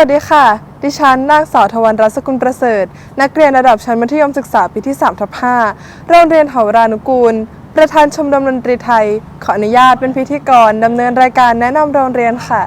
วัสดีค่ะ ดิฉันนางสาวทวันรัตน์สกุลประเสริฐ นักเรียนระดับชั้นมัธยมศึกษาปีที่3ทับ5โรงเรียนหารานุกูล ประธานชมรมดนตรีไทย ขออนุญาตเป็นพิธีกรดำเนินรายการแนะนำโรงเรียนค่ะ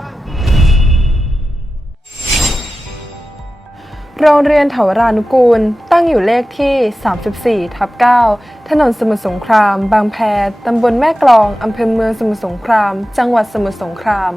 โรงเรียนเถาวรานุกูล ตั้งอยู่เลขที่ 34ทับ9ถนนสมุทรสงคราม บางแพตำบลแม่กลองอำเภอเมืองสมุทรสงคราม จังหวัดสมุทรสงคราม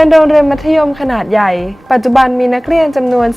เป็นโรงเรียนมัธยมขนาดใหญ่ ปัจจุบันมีนักเรียนจำนวน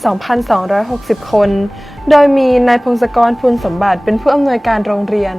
2,260 คน โดยมีนายพงศกรพูลสมบัติเป็นผู้อำนวยการโรงเรียน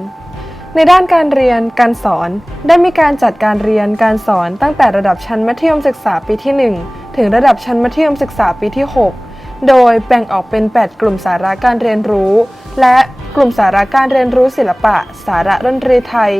ในด้านการเรียนการสอน ได้มีการจัดการเรียนการสอนตั้งแต่ระดับชั้นมัธยมศึกษาปีที่ 1 ถึงระดับชั้นมัธยมศึกษาปีที่ 6 โดยแบ่งออกเป็น 8 กลุ่มสาระการเรียนรู้ และกลุ่มสาระการเรียนรู้ศิลปะ สาระดนตรีไทย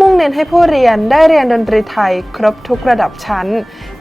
มุ่งเน้นให้ผู้เรียนได้เรียนดนตรีไทยครบทุกระดับชั้น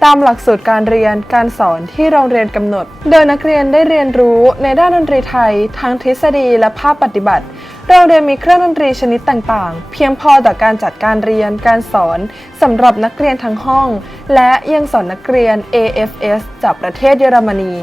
ตามหลักสูตรการเรียนการสอนที่โรงเรียนกำหนด โดยนักเรียนได้เรียนรู้ในด้านดนตรีไทยทั้งทฤษฎีและภาคปฏิบัติโรงเรียนมีเครื่องดนตรีชนิดต่างๆ เพียงพอต่อการจัดการเรียนการสอนสำหรับนักเรียนทั้งห้อง และยังสอนนักเรียน AFS จากประเทศเยอรมนี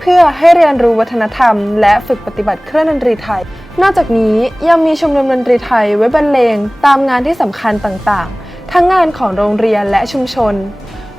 เพื่อให้เรียนรู้วัฒนธรรม และฝึกปฏิบัติเครื่องดนตรีไทย นอกจากนี้ยังมีชมรมดนตรีไทยไว้บรรเลงตามงานที่สำคัญต่างๆ ทั้งงานของโรงเรียนและชุมชน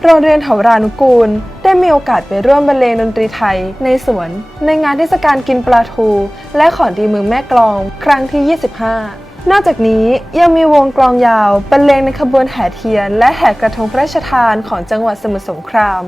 โรงเรียนเถารานุกูล ได้มีโอกาสไปร่วมบรรเลงดนตรีไทย ในสวน ในงานเทศกาลกินปลาทู และของดีมือแม่กลอง ครั้งที่ 25นอกจากนี้ยังมีวงกลองยาวบรรเลงในขบวนแห่เทียน และแห่กระทงพระราชทานของจังหวัดสมุทรสงคราม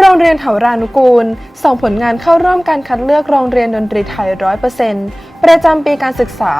โรงเรียนเถารานุกูล ส่งผลงานเข้าร่วมการคัดเลือกโรงเรียนดนตรีไทยร้อยเปอร์เซ็นต์ประจำปีการศึกษา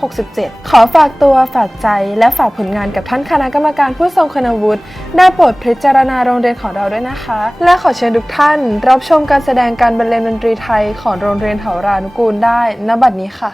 2567 ขอฝากตัวฝากใจและฝากผลงานกับท่านคณะกรรมการผู้ทรงคุณวุฒิได้โปรดพิจารณาโรงเรียนของเราด้วยนะคะ และขอเชิญทุกท่าน รับชมการแสดงการบรรเลงดนตรีไทยของโรงเรียนเถารานุกูลได้ณบัดนี้ค่ะ